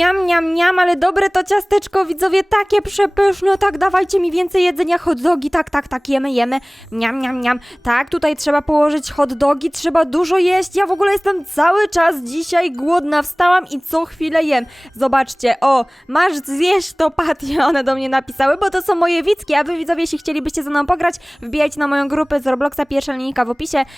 Niam, niam, niam, ale dobre to ciasteczko, widzowie, takie przepyszne, tak, dawajcie mi więcej jedzenia, hot dogi, tak, tak, tak, jemy, jemy, niam, niam, niam, tak, tutaj trzeba położyć hot dogi, trzeba dużo jeść, ja w ogóle jestem cały czas dzisiaj głodna, wstałam i co chwilę jem, zobaczcie, o, masz zjeść to, Patty, one do mnie napisały, bo to są moje wicki, a wy widzowie, jeśli chcielibyście ze mną pograć, wbijajcie na moją grupę z Robloxa, pierwsza linijka w opisie,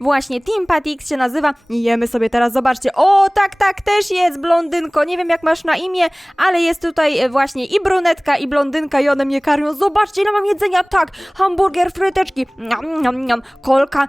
właśnie Team Patty X się nazywa. Jemy sobie teraz, zobaczcie, o, tak, tak, też jest blondynko, nie wiem jak masz na imię, ale jest tutaj e, właśnie i brunetka, i blondynka i one mnie karmią, zobaczcie ile mam jedzenia, tak, hamburger, fryteczki, niam, niam, niam, kolka,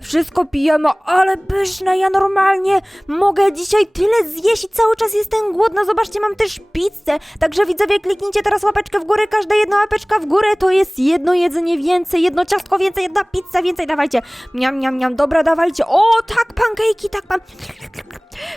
wszystko pijemy, ale pyszne, ja normalnie mogę dzisiaj tyle zjeść i cały czas jestem głodna, zobaczcie, mam też pizzę, także widzowie, kliknijcie teraz łapeczkę w górę, każda jedna łapeczka w górę to jest jedno jedzenie więcej, jedno ciastko więcej, jedna pizza więcej, dawajcie, miam, miam, miam, dobra, dawajcie, o, tak, pankejki, tak, pan...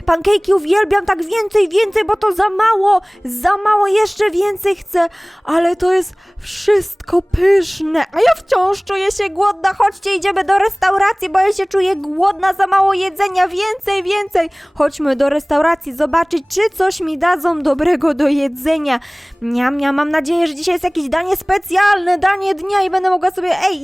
Pankejki uwielbiam, tak więcej, więcej, bo to za mało, za mało, jeszcze więcej chcę, ale to jest wszystko pyszne, a ja wciąż czuję się głodna, chodźcie, idziemy do restauracji, bo ja się czuję głodna, za mało jedzenia, więcej, więcej, chodźmy do restauracji, zobaczyć, czy coś mi dadzą dobrego do jedzenia, miam, miam, mam nadzieję, że dzisiaj jest jakieś danie specjalne, danie dnia i będę mogła sobie, ej,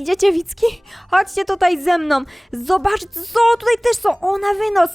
idziecie Wicki? Chodźcie tutaj ze mną, zobaczcie, co tutaj też są, o, na wynos,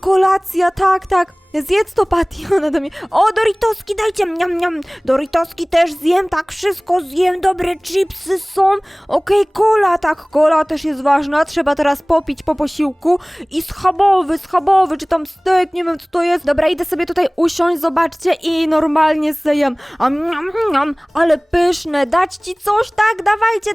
kolacja, tak, tak, Zjedz to, Patty, ona do mnie. O, Doritoski, dajcie, miam, miam. Doritoski też zjem, tak, wszystko zjem, dobre chipsy są. Okej, kola, tak, kola też jest ważna, trzeba teraz popić po posiłku. I schabowy, schabowy, czy tam steak, nie wiem co to jest. Dobra, idę sobie tutaj usiąść, zobaczcie i normalnie zjem. A miam, miam, ale pyszne, dać ci coś, tak, dawajcie,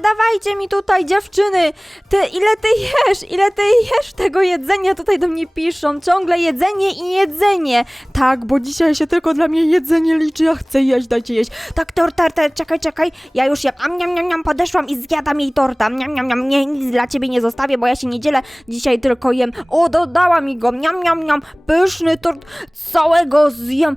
dawajcie mi tutaj, dziewczyny. Ty, ile ty jesz, ile ty jesz tego jedzenia, tutaj do mnie piszą. Ciągle jedzenie i jedzenie. Tak, bo dzisiaj się tylko dla mnie jedzenie liczy, ja chcę jeść, dajcie jeść. Tak, torta, te, czekaj, czekaj, ja już jem, am, niam, niam, podeszłam i zjadam jej torta, niam, niam, niam, nie, nic dla ciebie nie zostawię, bo ja się nie dzielę, dzisiaj tylko jem. O, dodała mi go, niam, niam, niam, pyszny tort, całego zjem,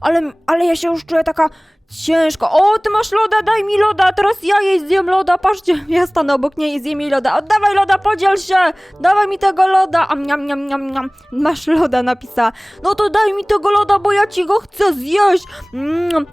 ale, ale ja się już czuję taka... Ciężko. O, ty masz loda, daj mi loda, teraz ja jej zjem loda, patrzcie, ja stanę obok niej i zjem jej loda. Oddawaj loda, podziel się, dawaj mi tego loda. Am, niam, niam, niam, niam. Masz loda, napisała. No to daj mi tego loda, bo ja ci go chcę zjeść. Mm.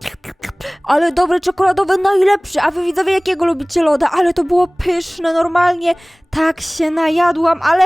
Ale dobre, czekoladowe, najlepszy. A wy widzowie, jakiego lubicie loda? Ale to było pyszne, normalnie. Tak się najadłam, ale,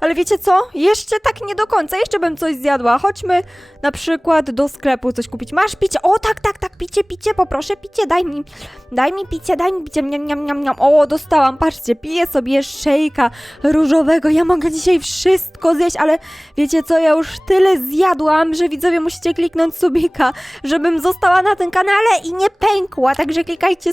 ale wiecie co? Jeszcze tak nie do końca, jeszcze bym coś zjadła. Chodźmy na przykład do sklepu coś kupić. Masz picie? O, tak, tak, tak, picie, picie, poproszę picie, daj mi, daj mi picie, daj mi picie, miam, miam, miam, miam. O, dostałam, patrzcie, piję sobie szejka różowego. Ja mogę dzisiaj wszystko zjeść, ale wiecie co? Ja już tyle zjadłam, że widzowie musicie kliknąć subika, żebym została na tym kanale i nie pękła. Także klikajcie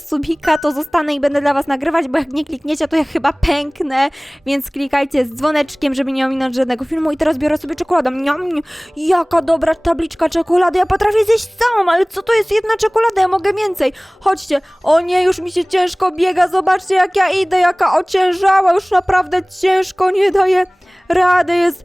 subika, to zostanę i będę dla was nagrywać, bo jak nie klikniecie, to ja chyba pęknę. Więc klikajcie z dzwoneczkiem, żeby nie ominąć żadnego filmu. I teraz biorę sobie czekoladę. Niam, niam. Jaka dobra tabliczka czekolady. Ja potrafię zjeść całą, ale co to jest jedna czekolada? Ja mogę więcej. Chodźcie. O nie, już mi się ciężko biega. Zobaczcie, jak ja idę, jaka ociężała. Już naprawdę ciężko nie daje rady. Jest...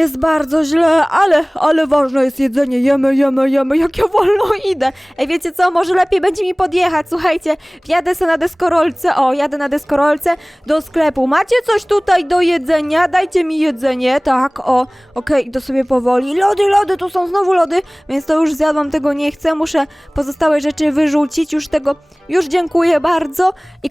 Jest bardzo źle, ale, ale ważne jest jedzenie. Jemy, jemy, jemy. Jak ja wolno idę. Ej, wiecie co? Może lepiej będzie mi podjechać. Słuchajcie, jadę sobie na deskorolce. O, jadę na deskorolce do sklepu. Macie coś tutaj do jedzenia? Dajcie mi jedzenie. Tak, o. Okej, idę sobie powoli. Lody, lody, tu są znowu lody. Więc to już zjadłam, tego nie chcę. Muszę pozostałe rzeczy wyrzucić. Już tego, już dziękuję bardzo. I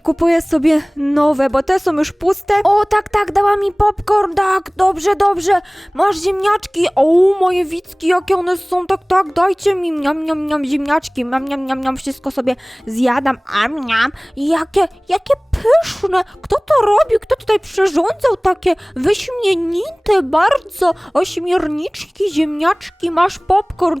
kupuję sobie nowe, bo te są już puste. O, tak, tak, dała mi popcorn. Tak, dobrze, dobrze. Masz ziemniaczki! O, moje wicki, jakie one są, tak, tak, dajcie mi, miam, miam, miam, ziemniaczki, miam, miam, miam, miam, wszystko sobie zjadam, am, miam, jakie, jakie pyszne, kto to robił, kto tutaj przyrządzał takie? Wyśmienite bardzo. Ośmiorniczki, ziemniaczki, masz popcorn,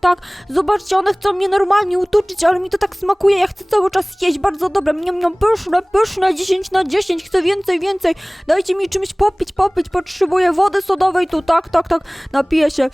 tak, zobaczcie, one chcą mnie normalnie utuczyć, ale mi to tak smakuje, ja chcę cały czas jeść, bardzo dobre, miam, miam, pyszne, pyszne, 10 na 10, chcę więcej, więcej, dajcie mi czymś popić, popić, potrzebuję wody sodowej tu, tak, tak, tak, napiję się.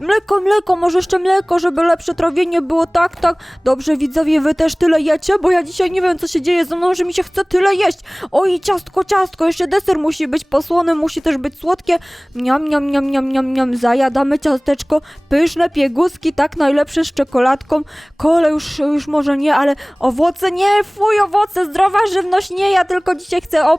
Mleko, mleko, może jeszcze mleko, żeby lepsze trawienie było, tak, tak. Dobrze, widzowie, wy też tyle jecie, bo ja dzisiaj nie wiem, co się dzieje. Ze mną, że mi się chce tyle jeść. Oj, ciastko, ciastko, jeszcze deser musi być posłony, musi też być słodkie. Niam, niam, niam, niam, niam, niam, zajadamy ciasteczko, pyszne pieguski, tak, najlepsze z czekoladką. Kole już, już może nie, ale owoce, nie, fuj, owoce, zdrowa żywność, nie, ja tylko dzisiaj chcę o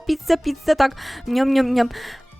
pizzę, pizzę, tak, niam, niam, niam.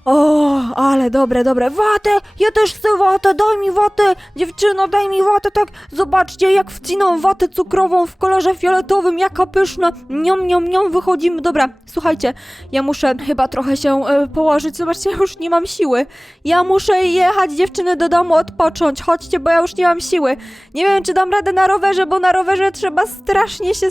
O, ale dobre, dobre. Watę! Ja też chcę watę! Daj mi watę! Dziewczyno, daj mi watę, tak! Zobaczcie, jak wcinam watę cukrową w kolorze fioletowym, jaka pyszna! Niom, niom, niom, wychodzimy. Dobra, słuchajcie, ja muszę chyba trochę się e, położyć. Zobaczcie, ja już nie mam siły. Ja muszę jechać, dziewczyny, do domu odpocząć. Chodźcie, bo ja już nie mam siły. Nie wiem, czy dam radę na rowerze, bo na rowerze trzeba strasznie się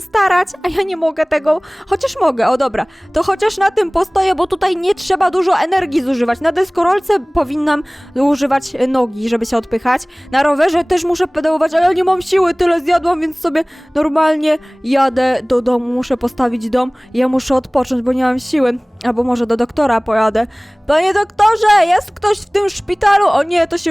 starać, a ja nie mogę tego. Chociaż mogę, o dobra. To chociaż na tym postoję, bo tutaj nie trzeba dużo energii zużywać. Na deskorolce powinnam używać e, nogi, żeby się odpychać. Na rowerze też muszę pedałować, ale nie mam siły, tyle zjadłam, więc sobie normalnie jadę do domu. Muszę postawić dom ja muszę odpocząć, bo nie mam siły. Albo może do doktora pojadę. Panie doktorze, jest ktoś w tym szpitalu? O nie, to się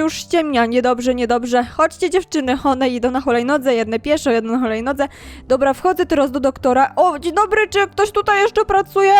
już ściemnia. Niedobrze, niedobrze. Chodźcie dziewczyny, one idą na hulajnodze, jedne pieszo, jedne na hulajnodze. Dobra, wchodzę teraz do doktora. O, dzień dobry, czy ktoś tutaj jeszcze pracuje?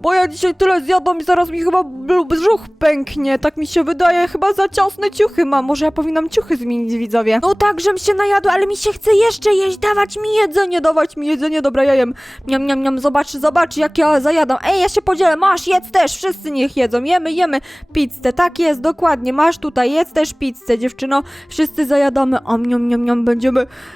Bo ja dzisiaj tyle zjadłam i zaraz mi chyba brzuch pęknie. Tak mi się wydaje, chyba za ciasne ciuchy mam. Może ja powinnam ciuchy zmienić, widzowie. No tak, żem się najadła, ale mi się chce jeszcze jeść. Dawać mi jedzenie, dawać mi jedzenie. Dobra, ja jem. Niam, niam, niam. Zobacz, zobacz, jak ja zajadam. Ej, ja się podzielę. Masz, jedz też. Wszyscy niech jedzą. Jemy, jemy pizzę. Tak jest, dokładnie. Masz tutaj, jedz też pizzę, dziewczyno. Wszyscy zajadamy. Om, niam, niam, niam. Będziemy,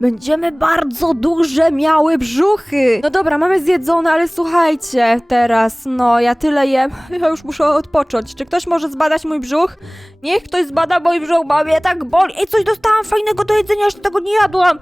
będziemy bardzo duże miały brzuchy. No dobra, mamy zjedzone, ale słuchajcie, teraz, no, ja tyle jem. Ja już muszę odpocząć. Czy ktoś może zbadać mój brzuch? Niech ktoś zbada mój brzuch, bo mnie tak boli. Ej, coś dostałam fajnego do jedzenia, jeszcze tego nie jadłam.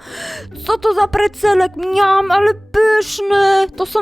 Co to za precelek? Miam, ale pyszny. To są,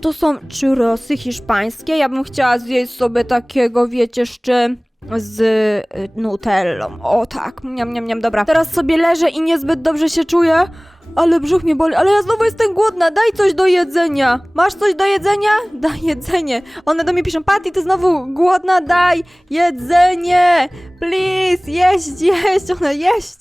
to są churrosy hiszpańskie. Ja bym chciała zjeść sobie takiego, wiecie, z czym? Z y, nutellą. O tak, miam, miam, miam, dobra. Teraz sobie leżę i niezbyt dobrze się czuję. Ale brzuch mnie boli, ale ja znowu jestem głodna, daj coś do jedzenia. Masz coś do jedzenia? Daj jedzenie. One do mnie piszą, Patty, ty znowu głodna, daj jedzenie. Please, jeść, jeść, one jeść.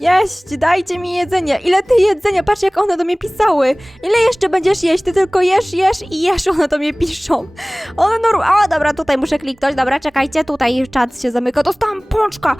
Jeść, dajcie mi jedzenie. Ile ty jedzenia? Patrz jak one do mnie pisały. Ile jeszcze będziesz jeść? Ty tylko jesz, jesz i jesz, one do mnie piszą. One norm... O, dobra, tutaj muszę kliknąć. Dobra, czekajcie, tutaj czat się zamyka. Dostałam pączka.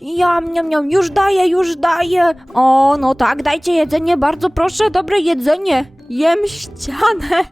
Jam, niam, niam, już daję, już daję. O, no tak, dajcie jedzenie, bardzo proszę, dobre jedzenie. Jem ścianę.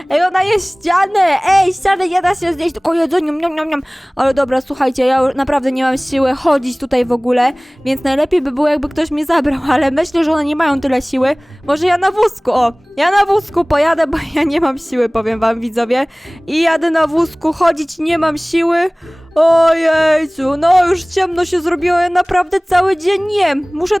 Ej, ona jest ścianę. Ej, ścianę nie da się zjeść, tylko jedzenie, niam, niam, niam. Ale dobra, słuchajcie, ja już naprawdę nie mam siły chodzić tutaj w ogóle, więc najlepiej by było, jakby ktoś mnie zabrał, ale myślę, że one nie mają tyle siły. Może ja na wózku, o, ja na wózku pojadę, bo ja nie mam siły, powiem wam, widzowie. I jadę na wózku, chodzić nie mam siły. Ojejcu, no już ciemno się zrobiło, ja naprawdę cały dzień jem. Muszę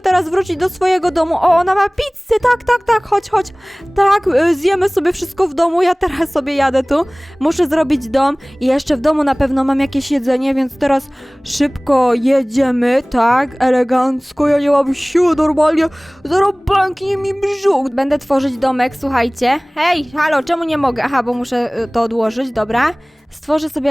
teraz wrócić do swojego domu. O, ona ma pizzę, tak, tak, tak, chodź, chodź. Tak, y, zjemy sobie wszystko w domu, ja teraz sobie jadę tu. Muszę zrobić dom i jeszcze w domu na pewno mam jakieś jedzenie, więc teraz szybko jedziemy, tak, elegancko, ja nie mam siły normalnie, zaraz pęknie mi brzuch. Będę tworzyć domek, słuchajcie. Hej, halo, czemu nie mogę? Aha, bo muszę y, to odłożyć, dobra. Stworzę sobie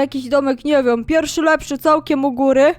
jakiś domek, nie wiem, pierwszy lepszy całkiem u góry.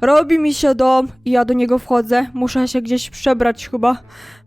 Robi mi się dom i ja do niego wchodzę. Muszę się gdzieś przebrać chyba.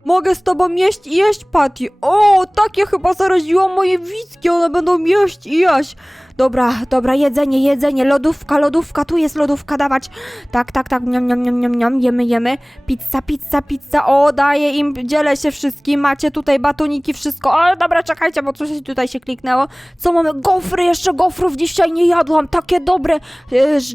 Mogę z tobą jeść i jeść, Patty. O, takie chyba zaraziło moje wicki, one będą jeść i jeść. Dobra, dobra, jedzenie, jedzenie, lodówka, lodówka, tu jest lodówka, dawać. Tak, tak, tak, niam, niam, niam, niam, niam, jemy, jemy. Pizza, pizza, pizza, o, daję im, dzielę się wszystkim, macie tutaj batoniki, wszystko. O, dobra, czekajcie, bo coś tutaj się kliknęło. Co mamy? Gofry, jeszcze gofrów dzisiaj nie jadłam, takie dobre. E, z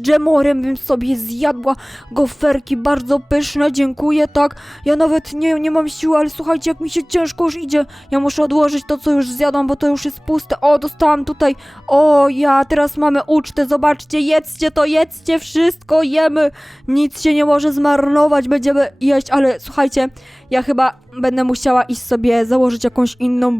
dżemorem bym sobie zjadła. Goferki, bardzo pyszne, dziękuję, tak. Ja nawet nie, nie mam siły, ale słuchajcie, jak mi się ciężko już idzie. Ja muszę odłożyć to, co już zjadłam, bo to już jest puste. O, dostałam tutaj, o, ja, teraz mamy ucztę, zobaczcie, jedzcie to, jedzcie, wszystko jemy. Nic się nie może zmarnować, będziemy jeść, ale słuchajcie, ja chyba będę musiała iść sobie założyć jakąś inną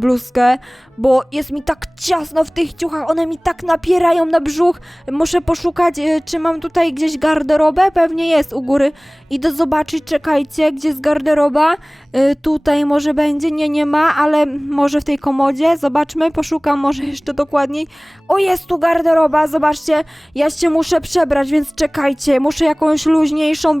bluzkę, bo jest mi tak ciasno w tych ciuchach, one mi tak napierają na brzuch. Muszę poszukać, e, czy mam tutaj gdzieś garderobę, pewnie jest u góry. Idę zobaczyć, czekajcie, gdzie jest garderoba. E, Tutaj może będzie, nie, nie ma, ale może w tej komodzie, zobaczmy, poszukam może jeszcze dokładniej. O, jest tu garderoba, zobaczcie, ja się muszę przebrać, więc czekajcie, muszę jakąś luźniejszą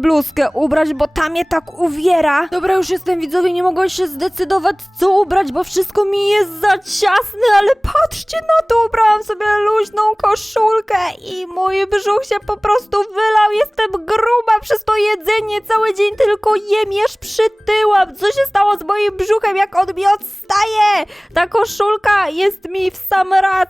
bluzkę ubrać, bo tam mnie tak uwiera. Dobra, już jest jestem, widzowie, nie mogę się zdecydować, co ubrać, bo wszystko mi jest za ciasne, ale patrzcie na to, ubrałam sobie luźną koszulkę i mój brzuch się po prostu wylał, jestem gruba przez to jedzenie, cały dzień tylko jem, aż przytyłam. Co się stało z moim brzuchem, jak on mi odstaje? Ta koszulka jest mi w sam raz,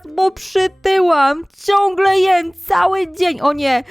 bo przytyłam. Ciągle jem, cały dzień, o nie.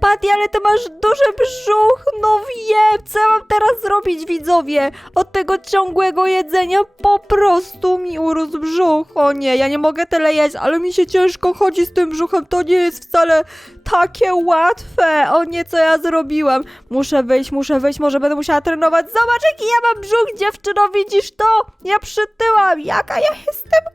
Patty, ale ty masz duży brzuch, no wiem, co ja mam teraz zrobić, widzowie? Od tego ciągłego jedzenia po prostu mi urósł brzuch. O nie, ja nie mogę tyle jeść, ale mi się ciężko chodzi z tym brzuchem, to nie jest wcale takie łatwe. O nie, co ja zrobiłam? Muszę wyjść, muszę wyjść, może będę musiała trenować. Zobacz, jaki ja mam brzuch, dziewczyno, widzisz to? Ja przytyłam, jaka ja jestem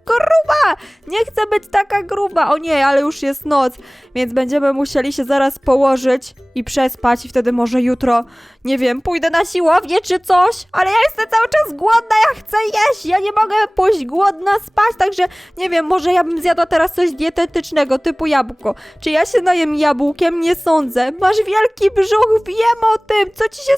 gruba. Nie chcę być taka gruba. O nie, ale już jest noc, więc będziemy musieli się zaraz położyć i przespać i wtedy może jutro, nie wiem, pójdę na siłownię czy coś, ale ja jestem cały czas głodna, ja chcę jeść, ja nie mogę pójść głodna spać, także nie wiem, może ja bym zjadła teraz coś dietetycznego typu jabłko. Czy ja się najem jabłkiem? Nie sądzę. Masz wielki brzuch, wiem o tym. Co ci się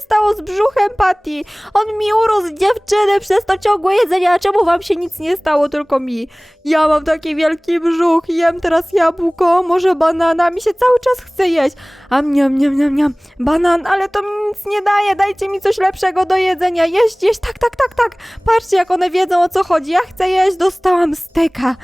stało z brzuchem, Patty? On mi urósł dziewczyny przez to ciągłe jedzenie, a czemu wam się nic nie stało, tylko mi? Ja mam taki wielki brzuch, jem teraz jabłko, może banana, mi się cały czas chce jeść. A mniam, mniam, mniam, mniam, banan, ale to mi nic nie daje, dajcie mi coś lepszego do jedzenia, jeść, jeść, tak, tak, tak, tak. Patrzcie, jak one wiedzą o co chodzi, ja chcę jeść, dostałam steka.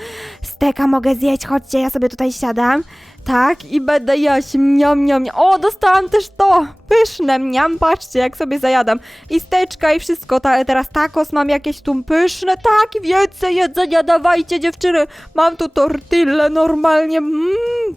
Steka mogę zjeść, chodźcie, ja sobie tutaj siadam. Tak, i będę jeść, mniam, mniam, mniam. O, dostałam też to, pyszne, mniam, patrzcie, jak sobie zajadam. I steczka i wszystko, Ta, teraz tacos mam jakieś tu pyszne, tak, więcej jedzenia dawajcie, dziewczyny. Mam tu tortillę normalnie, mmm,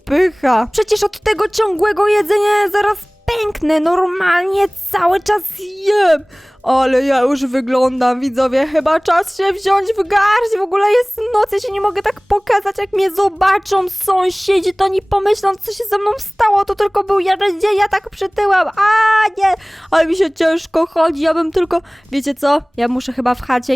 pycha. Przecież od tego ciągłego jedzenia zaraz pęknę, normalnie cały czas jem. Ale ja już wyglądam, widzowie, chyba czas się wziąć w garść. W ogóle jest noc, ja się nie mogę tak pokazać, jak mnie zobaczą sąsiedzi, to oni pomyślą, co się ze mną stało, to tylko był jeden dzień, ja tak przytyłam, a nie, ale mi się ciężko chodzi, ja bym tylko, wiecie co, ja muszę chyba w chacie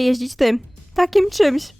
jeździć tym, takim czymś.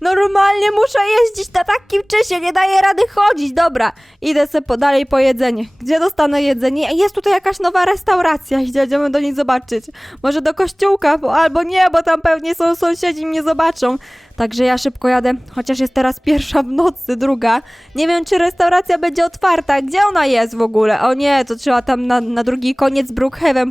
Normalnie muszę jeździć na takim czymś, nie daję rady chodzić. Dobra, idę sobie po, dalej po jedzenie. Gdzie dostanę jedzenie? Jest tutaj jakaś nowa restauracja, idziemy do niej zobaczyć. Może do kościółka, bo, albo nie, bo tam pewnie są sąsiedzi mnie zobaczą. Także ja szybko jadę, chociaż jest teraz pierwsza w nocy, druga. Nie wiem, czy restauracja będzie otwarta. Gdzie ona jest w ogóle? O nie, to trzeba tam na, na drugi koniec Brookhaven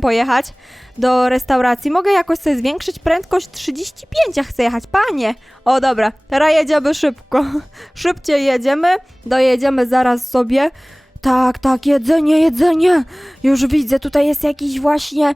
pojechać do restauracji. Mogę jakoś sobie zwiększyć prędkość 35, ja chcę jechać. Panie! O dobra, teraz jedziemy szybko. Szybciej jedziemy, dojedziemy zaraz sobie. Tak, tak, jedzenie, jedzenie. Już widzę, tutaj jest jakiś właśnie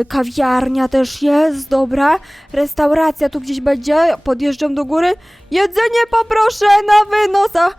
y, kawiarnia też jest, dobra. Restauracja tu gdzieś będzie, podjeżdżam do góry. Jedzenie poproszę na wynosa.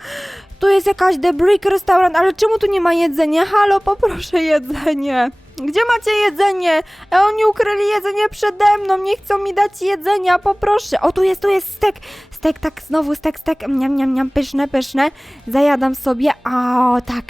Tu jest jakaś The Brick restaurant, ale czemu tu nie ma jedzenia? Halo, poproszę jedzenie. Gdzie macie jedzenie? E, oni ukryli jedzenie przede mną, nie chcą mi dać jedzenia, poproszę. O, tu jest, tu jest stek. Stek, tak, znowu stek, stek. Miam, miam, miam, pyszne, pyszne. Zajadam sobie. O, tak.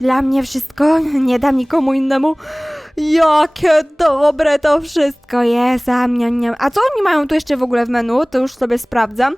Dla mnie wszystko, nie dam nikomu innemu. Jakie dobre to wszystko jest. A, miam, miam. A co oni mają tu jeszcze w ogóle w menu? To już sobie sprawdzam.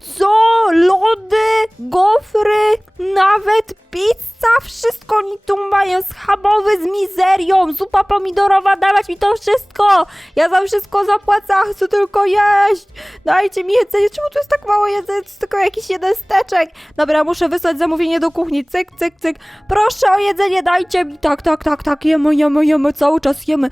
Co? Lody, gofry, nawet pizza, wszystko oni tu mają. Schabowy z mizerią, zupa pomidorowa, dawać mi to wszystko. Ja za wszystko zapłacę, chcę tylko jeść. Dajcie mi jedzenie. Czemu tu jest tak mało jedzenia? To jest tylko jakiś jeden steczek. Dobra, muszę wysłać zamówienie do kuchni. Cyk, cyk, cyk. Proszę o jedzenie, dajcie mi. Tak, tak, tak, tak. Jemy, jemy, jemy. Cały czas jemy.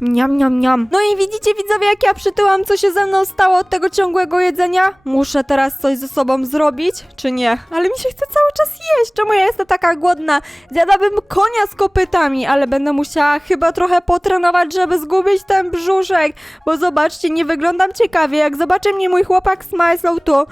Miam, miam, miam. No i widzicie, widzowie, jak ja przytyłam, co się ze mną stało od tego ciągłego jedzenia? Muszę teraz coś ze sobą zrobić, czy nie? Ale mi się chce cały czas jeść. Czemu ja jestem taka głodna? Zjadłabym konia z kopytami, ale będę musiała chyba trochę potrenować, żeby zgubić ten brzuszek. Bo zobaczcie, nie wyglądam ciekawie. Jak zobaczy mnie mój chłopak z Myslow, to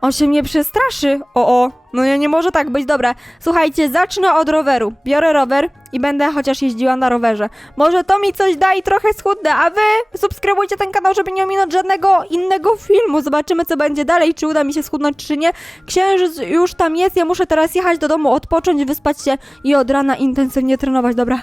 on się mnie przestraszy. O, o, no ja nie może tak być. Dobra, słuchajcie, zacznę od roweru. Biorę rower i będę chociaż jeździła na rowerze. Może to mi coś da i trochę schudnę, a wy subskrybujcie ten kanał, żeby nie ominąć żadnego innego filmu. Zobaczymy, co będzie dalej, czy uda mi się schudnąć, czy nie. Księżyc już tam jest, ja muszę teraz jechać do domu, odpocząć, wyspać się i od rana intensywnie trenować. Dobra,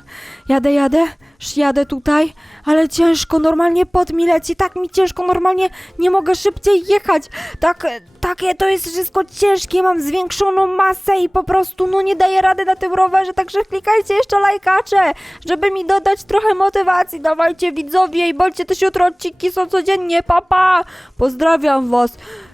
jadę, jadę, jadę tutaj, ale ciężko, normalnie pot mi leci, tak mi ciężko, normalnie nie mogę szybciej jechać. Tak, takie to jest wszystko ciężkie, mam zwiększone przyspieszoną masę i po prostu no nie daję rady na tym rowerze, także klikajcie jeszcze lajkacze, żeby mi dodać trochę motywacji. Dawajcie widzowie i bądźcie też jutro odcinki są codziennie, papa! Pozdrawiam was.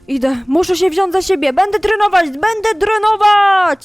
Idę, muszę się wziąć za siebie, będę trenować, będę trenować!